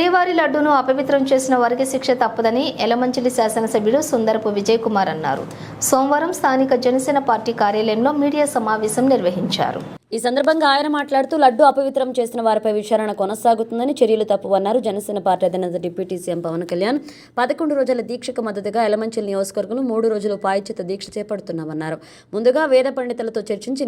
శ్రీవారి లడ్డూను అపవిత్రం చేసిన వారికి శిక్ష తప్పదని ఎలమంచిలి శాసనసభ్యుడు సుందరపు విజయ్ కుమార్ అన్నారు. సోమవారం స్థానిక జనసేన పార్టీ కార్యాలయంలో మీడియా సమావేశం నిర్వహించారు. ఈ సందర్భంగా ఆయన మాట్లాడుతూ లడ్డు అపవిత్రం చేసిన వారిపై విచారణ కొనసాగుతుందని చర్యలు తప్పువన్నారు. జనసేన పార్టీ అధినేత డిప్యూటీ సీఎం పవన్ కళ్యాణ్ పదకొండు రోజుల దీక్షకు మద్దతుగా ఎలమంచిల్ నియోజకవర్గంలో మూడు రోజులు పాయిచిత దీక్ష చేపడుతున్నామన్నారు. ముందుగా వేద పండితులతో చర్చించి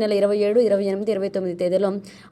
నెల ఇరవై ఏడు ఇరవై ఎనిమిది ఇరవై తొమ్మిది తేదీలో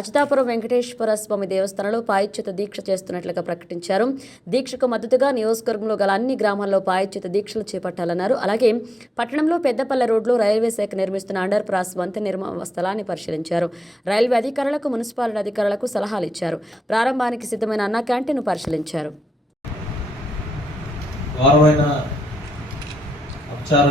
అచితాపురం వెంకటేశ్వర స్వామి దేవస్థానంలో పాయిచిత దీక్ష చేస్తున్నట్లుగా ప్రకటించారు. దీక్షకు మద్దతుగా నియోజకవర్గంలో గల అన్ని గ్రామాల్లో పాయిచిత దీక్షలు చేపట్టాలన్నారు. అలాగే పట్టణంలో పెద్దపల్లె రోడ్లో రైల్వే శాఖ నిర్మిస్తున్న అండర్ ప్రాస్ వంతెన నిర్మాణ స్థలాన్ని పరిశీలించారు. రైల్వే అధికారులకు మున్సిపాలిటీ అధికారులకు సలహాలు ఇచ్చారు. ప్రారంభానికి సిద్ధమైన అన్న క్యాంటీన్ పరిశీలించారు.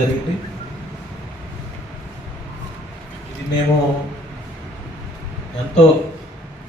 జరిగింది. ఇది మేము ఎంతో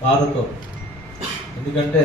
బాధతో ఎందుకంటే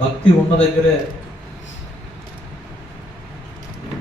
భక్తి ఉన్న దగ్గరే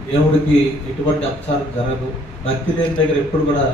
దేవుడికి ఎటువంటి అపచారం జరగదు. భక్తి లేని దగ్గర ఎప్పుడు కూడా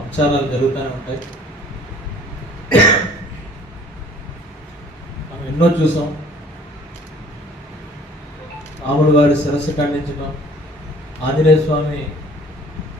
అపచారాలు జరుగుతూనే ఉంటాయి. మనం ఎన్నో చూసాం. రాముడు వారి శిరస్సు ఖండించడం ఆంజనేయ స్వామి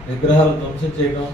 విగ్రహాలు ధ్వంసం చేయడం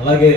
అలాగే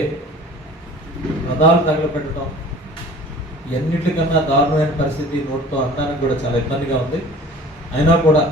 రథాలు తగలపెట్టడం ఎన్నిటికన్నా దారుణమైన పరిస్థితి నోటితో అనడానికి కూడా చాలా ఇబ్బందిగా ఉంది. అయినా కూడా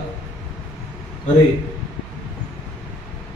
మరి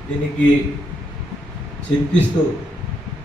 దీనికి చింతిస్తూ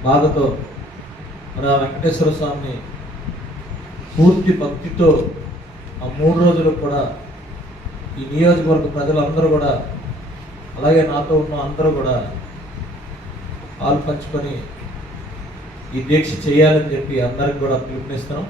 బాధతో మరి ఆ వెంకటేశ్వర స్వామిని పూర్తి భక్తితో ఆ మూడు రోజులు కూడా ఈ నియోజకవర్గ ప్రజలందరూ కూడా అలాగే నాతో ఉన్న అందరూ కూడా పాలు పంచుకొని ఈ దీక్ష చేయాలని చెప్పి అందరికి కూడా పిలుపునిస్తున్నాం.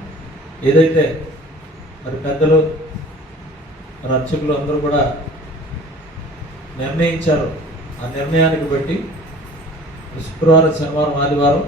ఏదైతే మరి పెద్దలు మరి అర్చకులు అందరూ కూడా నిర్ణయించారో ఆ నిర్ణయానికి బట్టి శుక్రవారం శనివారం ఆదివారం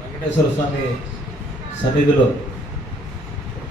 వెంకటేశ్వర స్వామి సన్నిధిలో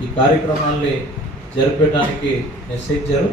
ఈ కార్యక్రమాల్ని జరిపేయడానికి నిశ్చయించారు.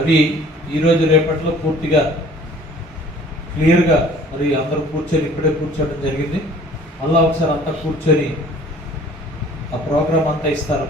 అవి ఈరోజు రేపట్లో పూర్తిగా క్లియర్గా మరి అందరూ కూర్చొని ఇప్పుడే కూర్చోవడం జరిగింది. మళ్ళా ఒకసారి అంతా కూర్చొని ఆ ప్రోగ్రాం అంతా ఇస్తారు.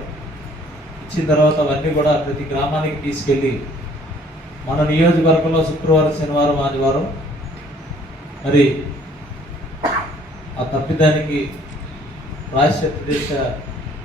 ఇచ్చిన తర్వాత అవన్నీ కూడా ప్రతి గ్రామానికి తీసుకెళ్ళి మన నియోజకవర్గంలో శుక్రవారం శనివారం ఆదివారం మరి ఆ తప్పిదానికి రాష్ట్ర దీక్ష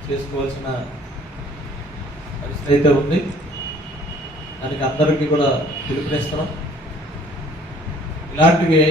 చేసుకోవాల్సిన పరిస్థితి అయితే ఉంది. దానికి అందరికీ కూడా పిలుపునిస్తున్నాం. ఇలాంటివి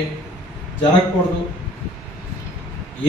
జరగకూడదు.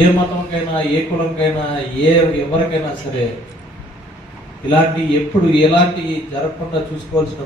ఏ మతంకైనా ఏ కులంకైనా ఏ ఎవరికైనా సరే ఇలాంటి ఎప్పుడు ఎలాంటి జరగకుండా చూసుకోవాల్సిన